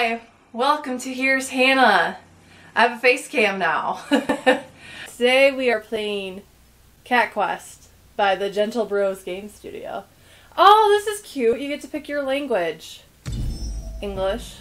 Hi, welcome to Here's Hannah. I have a face cam now. Today we are playing Cat Quest by the Gentlebros Game Studio. Oh, this is cute. You get to pick your language. English.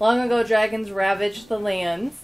Long ago, dragons ravaged the lands.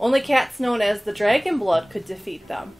Only cats known as the Dragon Blood could defeat them.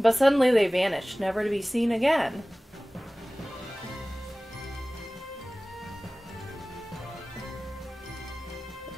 But suddenly they vanished, never to be seen again.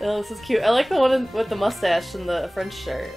Oh, this is cute. I like the one in, with the mustache and the French shirt.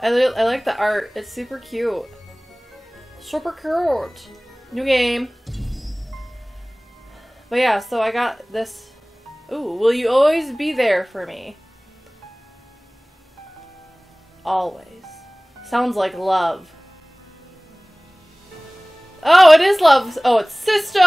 I, li I like the art. It's super cute. Super cute. New game. But yeah, so I got this. Ooh, will you always be there for me? Always. Sounds like love. Oh, it is love. Oh, it's sister.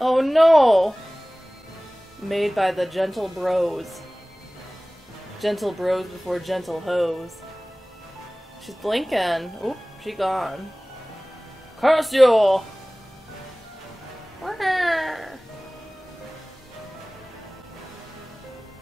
Oh no! Made by the Gentlebros. Gentle Bros before Gentle Hoes. She's blinking. Oop, she gone. Curse you!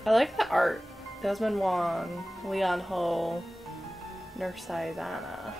I like the art. Desmond Wong, Leon Ho, Nurse Ivana.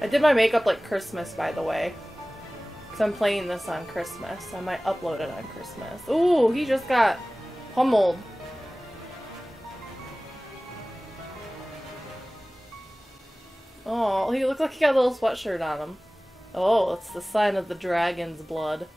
I did my makeup like Christmas, by the way. Because I'm playing this on Christmas. I might upload it on Christmas. Ooh, he just got pummeled. Oh, he looks like he got a little sweatshirt on him. Oh, it's the sign of the dragon's blood.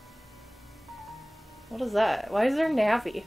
What is that? Why is there Navi?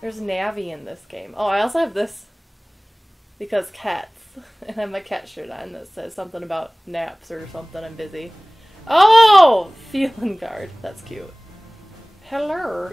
There's Navi in this game. Oh, I also have this because cats. And I have my cat shirt on that says something about naps or something. I'm busy. Oh! Feeling guard. That's cute. Hello.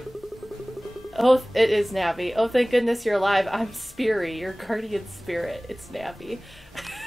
Oh, it is Navi. Oh, thank goodness you're alive. I'm Spirry, your guardian spirit. It's Navi.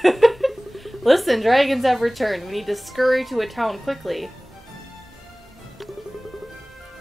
Listen, dragons have returned. We need to scurry to a town quickly.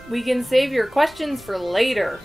We can save your questions for later.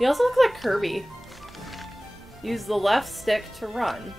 You also look like Kirby. Use the left stick to run.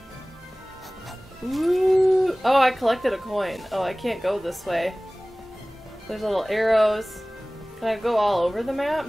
Ooh. Oh, I collected a coin. Oh, I can't go this way. There's little arrows. Can I go all over the map?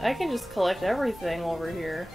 I can just collect everything over here.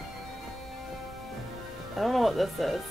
I don't know what this is.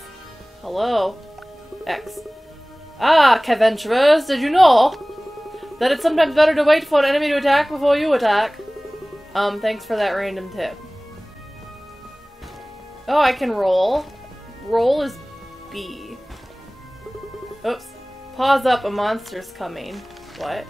Hello? X. Ah, Catventurers, did you know that it's sometimes better to wait for an enemy to attack before you attack? Um, thanks for that random tip. Oh, I can roll. Roll is B. Oops. Pause up, a monster's coming. What?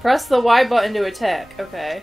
Press the Y button to attack. Okay.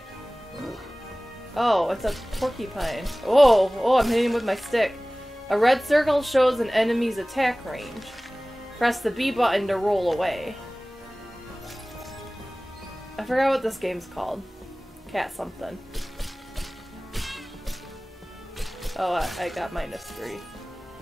Oh, it's a porcupine. Oh, oh, I'm hitting with my stick. A red circle shows an enemy's attack range. Press the B button to roll away. I forgot what this game's called. Cat something. Oh, I, I got minus three.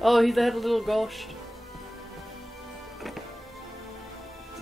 Oh, he had a little ghost.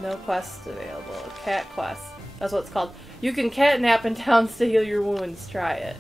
No quests available. Cat quest. That's what it's called. You can catnap in towns to heal your wounds. Try it.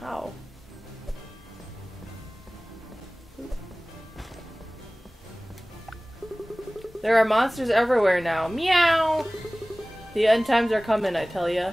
How? There are monsters everywhere now. Meow! The end times are coming, I tell ya.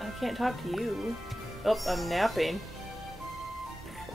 I can't talk to you. Oh, I'm napping.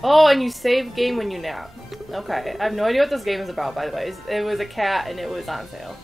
Oh, and you save game when you nap. Okay, I have no idea what this game is about, by the way. It was a cat and it was on sale.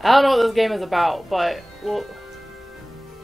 I don't know what this game is about, but, well,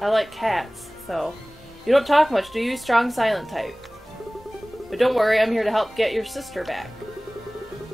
I like cats, so. You don't talk much, do you? Strong silent type. But don't worry, I'm here to help get your sister back.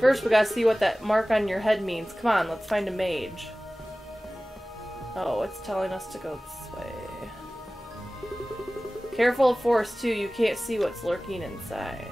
First, we gotta see what that mark on your head means. Come on, let's find a mage. Oh, it's telling us to go this way. Careful of forest too, you can't see what's lurking inside.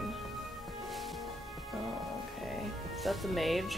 Oh, okay. Is that the mage?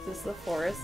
Is this the forest?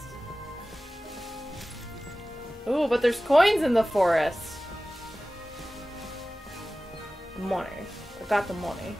Ooh, but there's coins in the forest! Money. I got the money.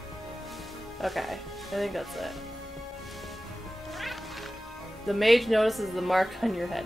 Okay, I think that's it. The mage notices the mark on your head.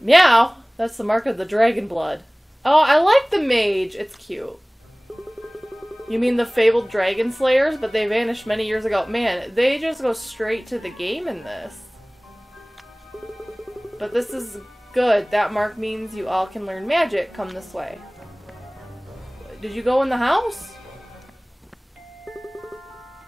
Meow! That's the mark of the dragon blood. Oh, I like the mage. It's cute. You mean the fabled dragon slayers, but they vanished many years ago. Man, they just go straight to the game in this. But this is good. That mark means you all can learn magic. Come this way. Did you go in the house?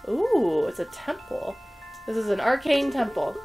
Ooh, it's a temple. This is an arcane temple.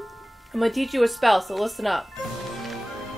I'm gonna teach you a spell, so listen up.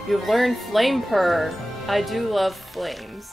You've learned Flamepurr. I do love flames.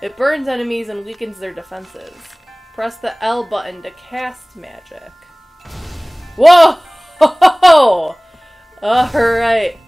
It burns enemies and weakens their defenses. Press the L button to cast magic. Whoa! Alright.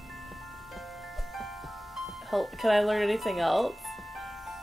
Can I learn anything else?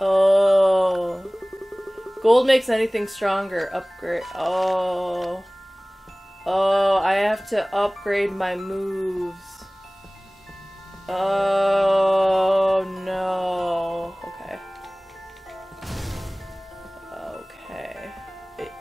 Oh. Gold makes anything stronger. Upgrade. Oh. Oh, I have to upgrade my moves. Oh, no. Okay. Okay.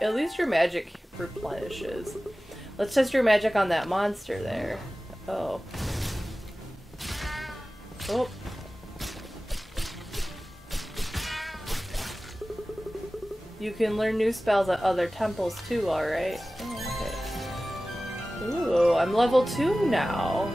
At least your magic replenishes. Let's test your magic on that monster there. Oh. Oh. You can learn new spells at other temples too, alright? Oh, okay. Ooh, I'm level 2 now.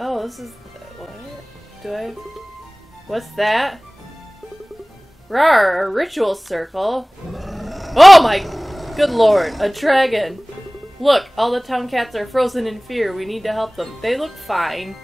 Oh, this is... What? Do I... What's that? Rar, a ritual circle. Oh my good lord, a dragon. Look, all the town cats are frozen in fear. We need to help them. They look fine.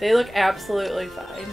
They look absolutely fine.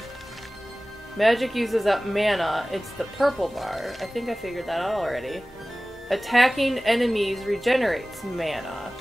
Magic uses up mana. It's the purple bar. I think I figured that out already. Attacking enemies regenerates mana.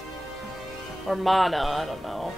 Or mana, I don't know.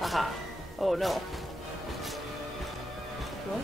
Haha. Oh no. What?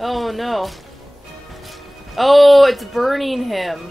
Oh no. Oh, it's burning him.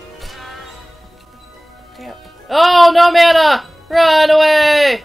Damn. Oh, no mana! Run away!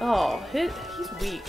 Oh, he, he's weak.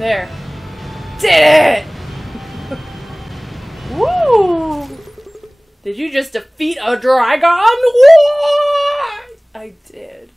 There. Did it! Woo! Did you just defeat a dragon? What? I did.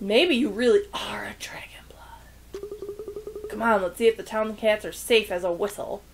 Maybe you really are a dragon blood. Come on, let's see if the town cats are safe as a whistle.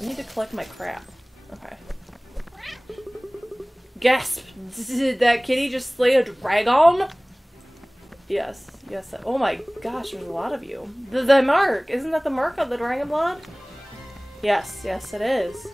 I need to collect my crap. Okay. Gasp! Did that kitty just slay a dragon? Yes, yes. Oh my gosh, there's a lot of you. The, the mark! Isn't that the mark of the dragon blood? Yes, yes it is.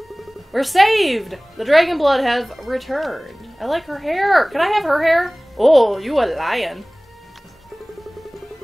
We're saved! The dragon blood have returned. I like her hair. Can I have her hair? Oh, you a lion.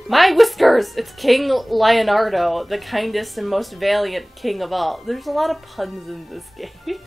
My whiskers! It's King Leonardo, the kindest and most valiant king of all. There's a lot of puns in this game.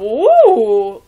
Ooh!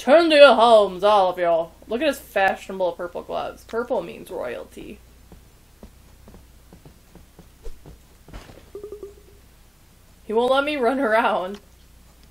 Turn to your homes, all of y'all. Look at his fashionable purple gloves. Purple means royalty. He won't let me run around.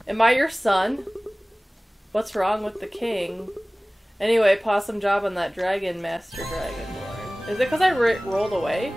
Am I your son? What's wrong with the king? Anyway, possum job on that dragon, Master Dragonborn. Is it because I rolled away?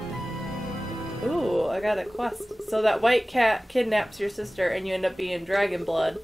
Ooh, I got a quest. So that white cat kidnaps your sister and you end up being dragon blood.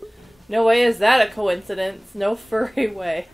No way is that a coincidence. No furry way.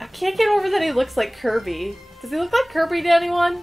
I can't get over that he looks like Kirby. Does he look like Kirby to anyone?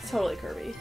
He's totally Kirby.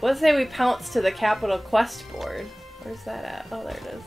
Let's say we pounce to the capital quest board. Where's that at? Oh, there it is.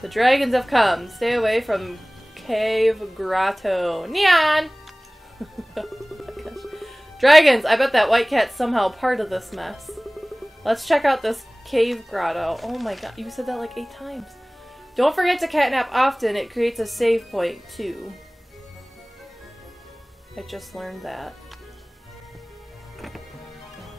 The dragons have come. Stay away from Cave Grotto. Neon! oh Dragons! I bet that white cat's somehow part of this mess. Let's check out this cave grotto. Oh my god, you said that like eight times. Don't forget to catnap often. It creates a save point, too. I just learned that.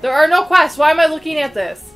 There are no quests! Why am I looking at this?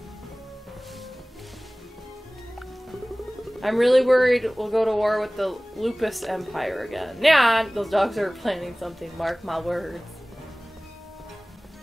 I'm really worried we'll go to war with the Lupus Empire again. Yeah, those dogs are planning something, mark my words.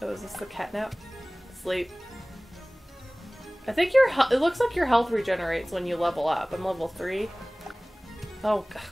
Oh, is this the catnap? Sleep. I think your it looks like your health regenerates when you level up. I'm level 3. Oh, gosh.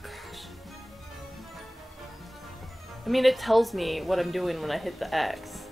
I mean, it tells me what I'm doing when I hit the X.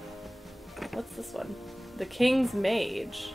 What's this one? The King's Mage.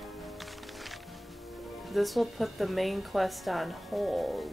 This will put the main quest on hold.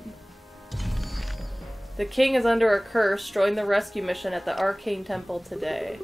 The king is under a curse. Join the rescue mission at the Arcane Temple today.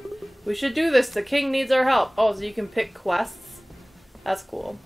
We should do this. The king needs our help. Oh, so you can pick quests? That's cool.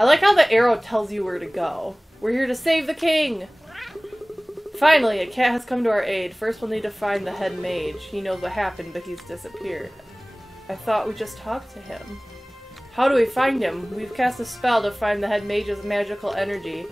I like how the arrow tells you where to go. We're here to save the king! Finally, a cat has come to our aid. First, we'll need to find the head mage. He knows what happened, but he's disappeared. I thought we just talked to him. How do we find him? We've cast a spell to find the head mage's magical energy.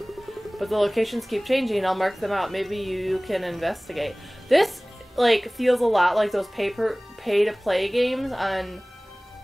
But the locations keep changing. I'll mark them out. Maybe you can investigate. This, like, feels a lot like those paper pay-to-play games on,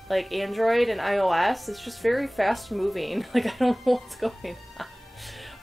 like, Android and iOS. It's just very fast-moving. Like, I don't know what's going on.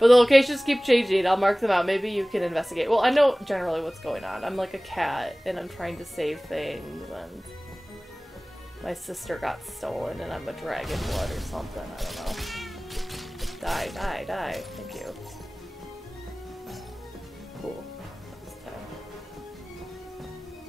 But the locations keep changing. I'll mark them out. Maybe you can investigate. Well, I know generally what's going on. I'm like a cat, and I'm trying to save things, and my sister got stolen, and I'm a dragon blood or something. I don't know. Die, die, die. Thank you. Cool.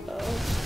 Oh.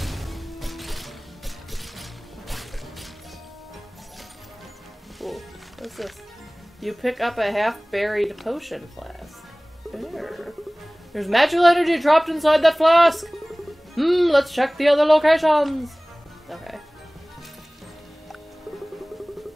What's this? You pick up a half-buried potion flask. There. There's magical energy trapped inside that flask! Hmm, let's check the other locations! Okay.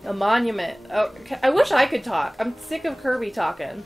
A monument. Oh, I wish I could talk. I'm sick of Kirby talking.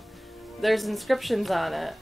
There's inscriptions on it.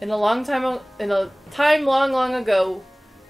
In a long time, in a time long, long ago,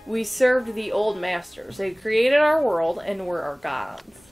we served the old masters. They created our world and were our gods.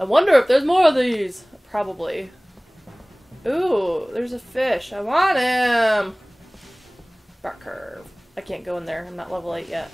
I wonder if there's more of these. Probably. Ooh, there's a fish. I want him! Bark curve. I can't go in there. I'm not level 8 yet.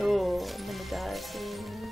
Oh, I'm gonna die soon.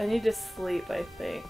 I need to sleep, I think.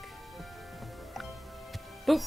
Boop!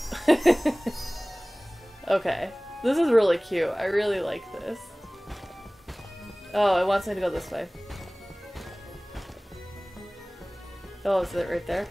okay. This is really cute. I really like this. Oh, it wants me to go this way. Oh, is it right there?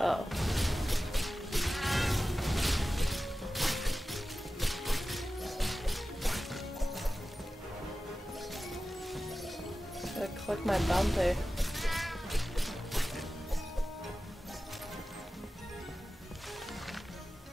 Oh. Click my bounty.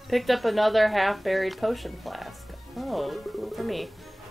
Picked up another half-buried potion flask. Oh, cool for me.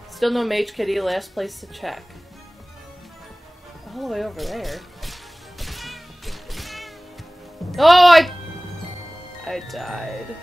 Still no Mage Kitty, last place to check. All the way over there. Oh, I... I died.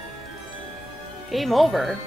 Game over.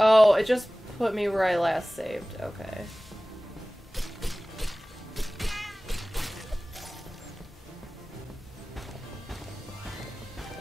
Oh, it just put me where I last saved. Okay.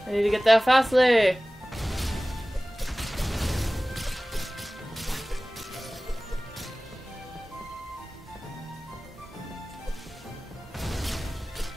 I need to get there fastly!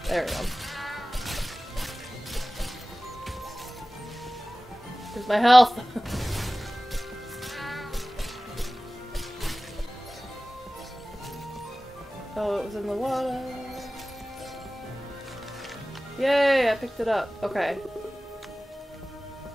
There we go. Here's my health! oh, it was in the water. Yay, I picked it up. Okay.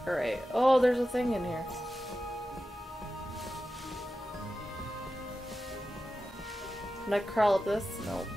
Alright. Oh, there's a thing in here. Can I crawl up this? Nope.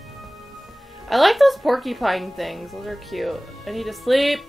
I like those porcupine things. Those are cute. I need to sleep.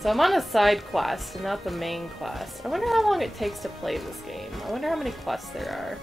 so I'm on a side quest and not the main quest. I wonder how long it takes to play this game. I wonder how many quests there are.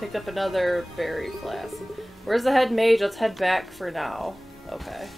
Picked up another berry flask. Where's the head mage? Let's head back for now. Okay.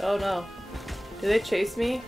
Oh no. Do they chase me?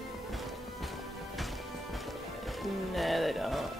Nah, they don't.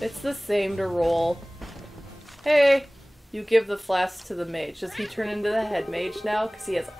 It's the same to roll. Hey! You give the flask to the mage. Does he turn into the head mage now? Because he has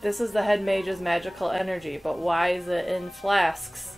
This is the head mage's magical energy, but why is it in flasks?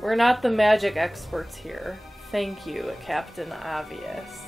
We're not the magic experts here. Thank you, Captain Obvious.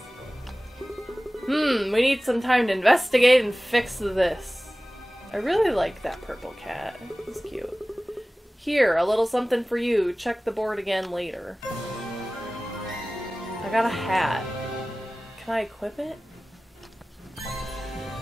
Hmm, we need some time to investigate and fix this. I really like that purple cat. It's cute. Here, a little something for you. Check the board again later. I got a hat. Can I equip it?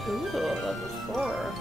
Ooh, level four.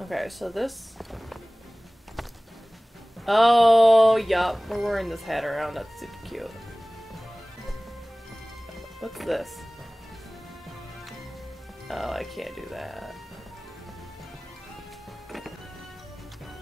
Okay, so this... Oh, yup. We're wearing this hat around. That's super cute. What's this? Oh, I can't do that.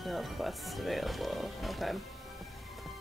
No quests available. Okay.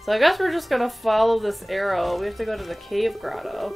So I guess we're just gonna follow this arrow. We have to go to the cave grotto.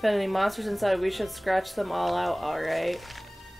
Find any monsters inside, we should scratch them all out, alright.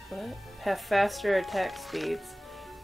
What? Have faster attack speeds.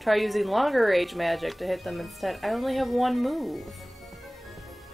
Try using longer range magic to hit them instead. I only have one move.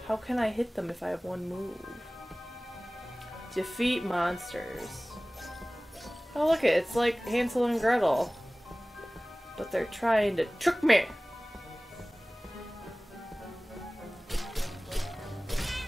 How can I hit them if I have one move? Defeat monsters. Oh look it, it's like Hansel and Gretel. But they're trying to trick me!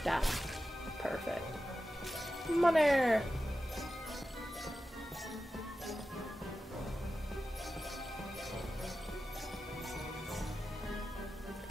Die. Perfect. Money!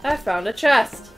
I found a chest!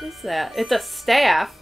What is that? It's a staff!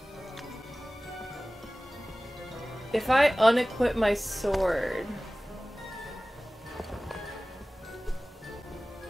If I unequip my sword...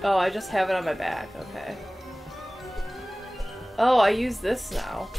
Oh, I just have it on my back. Okay. Oh, I use this now.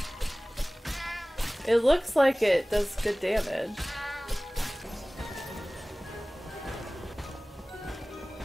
It looks like it does good damage.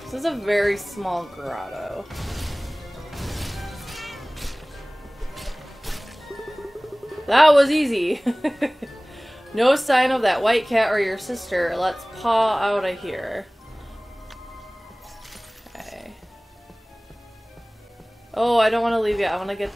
This is a very small grotto. That was easy! no sign of that white cat or your sister. Let's paw out of here. Okay. Oh, I don't want to leave yet. I want to get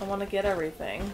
I want to get everything.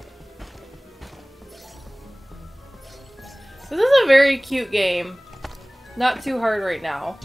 This is a very cute game. Not too hard right now.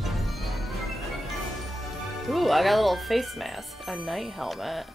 Ooh, I got a little face mask. A night helmet.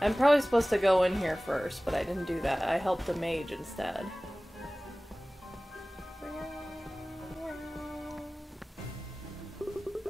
I'm probably supposed to go in here first, but I didn't do that. I helped a mage instead.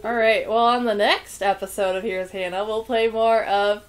Alright, well on the next episode of Here's Hannah, we'll play more of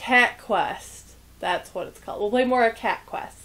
Cat Quest. That's what it's called. We'll play more of Cat Quest.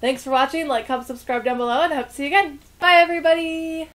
Thanks for watching. Like, comment, subscribe down below, and I hope to see you again. Bye, everybody!